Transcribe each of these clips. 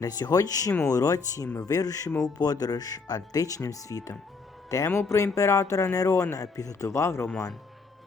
На сьогоднішньому уроці ми вирушимо у подорож античним світом. Тему про імператора Нерона підготував Роман.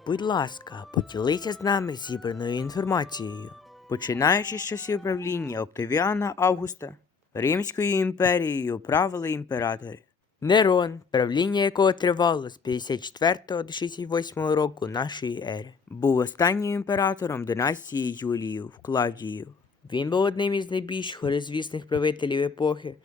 Будь ласка, поділися з нами зібраною інформацією. Починаючи з часів правління Октавіана Августа, Римською імперією правили імператори. Нерон, правління якого тривало з 54 до 68 року нашої ери, був останнім імператором династії Юліїв Клавдіїв. Він був одним із найбільш хоризвісних правителів епохи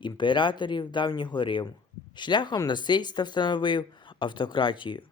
імператорів давнього Риму. Шляхом насильства встановив автократію.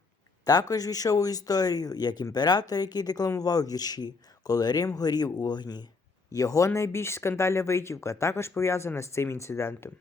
Також війшов у історію як імператор, який декламував вірші, коли Рим горів у вогні. Його найбільш скандальна витівка також пов'язана з цим інцидентом.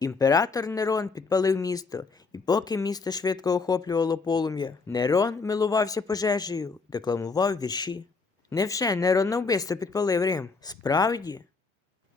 Імператор Нерон підпалив місто, і поки місто швидко охоплювало полум'я, Нерон милувався пожежею, декламував вірші. Невже Нерон навмисно підпалив Рим? Справді?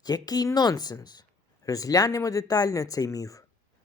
Який нонсенс! Розглянемо детально цей міф.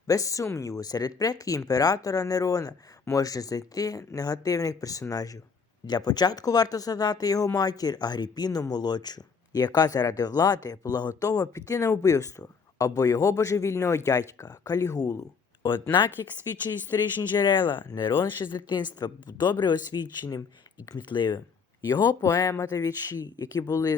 Без сумніву, серед предків імператора Нерона можна знайти негативних персонажів. Для початку варто згадати його матір Агріпіну молодшу, яка заради влади була готова піти на вбивство, або його божевільного дядька Калігулу. Однак, як свідчать історичні джерела, Нерон ще з дитинства був добре освіченим і кмітливим. Його поема та вірші, які були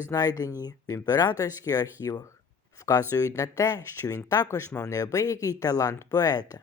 знайдені в імператорських архівах, вказують на те, що він також мав неабиякий талант поета.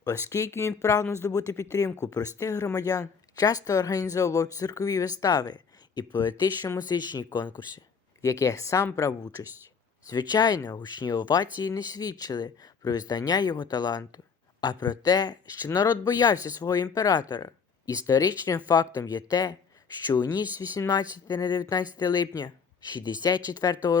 Оскільки він прагнув здобути підтримку простих громадян, часто організовував циркові вистави і поетично-музичні конкурси, в яких сам брав участь. Звичайно, гучні овації не свідчили про визнання його таланту, а про те, що народ боявся свого імператора. Історичним фактом є те, що у ніч з 18 на 19 липня 64-го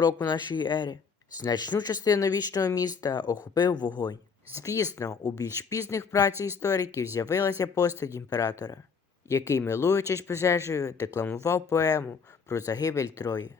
року нашої ери значну частину вічного міста охопив вогонь. Звісно, у більш пізних працях істориків з'явилася постать імператора, який, милуючись пожежею, декламував поему про загибель Трої.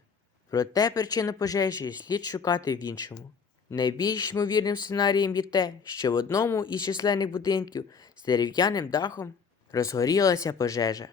Проте причину пожежі слід шукати в іншому. Найбільш ймовірним сценарієм є те, що в одному із численних будинків з дерев'яним дахом розгорілася пожежа,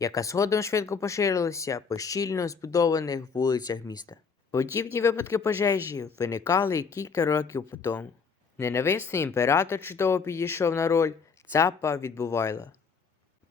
яка згодом швидко поширилася по щільно збудованих вулицях міста. Подібні випадки пожежі виникали кілька років по тому. Ненависний імператор чудово підійшов на роль цапа відбувайла.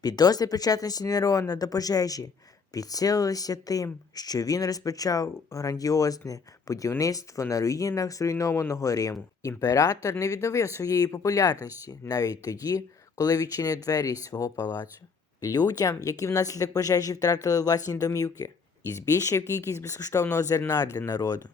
Підозри причетності Нерона до пожежі підсилилися тим, що він розпочав грандіозне будівництво на руїнах зруйнованого Риму. Імператор не відновив своєї популярності навіть тоді, коли відчинив двері свого палацу. Людям, які внаслідок пожежі втратили власні домівки, і збільшив кількість безкоштовного зерна для народу.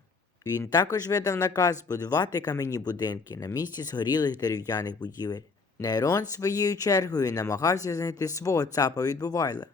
Він також видав наказ будувати кам'яні будинки на місці згорілих дерев'яних будівель. Нерон своєю чергою намагався знайти свого цапа відбувайла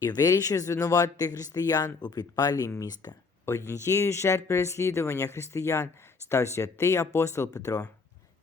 і вирішив звинуватити християн у підпалі міста. Однією з жертв переслідування християн став святий апостол Петро.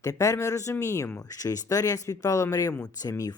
Тепер ми розуміємо, що історія з підпалом Риму це міф.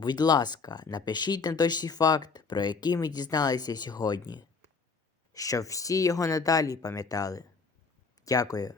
Будь ласка, напишіть на точці факт, про який ми дізналися сьогодні, щоб всі його надалі пам'ятали. Дякую.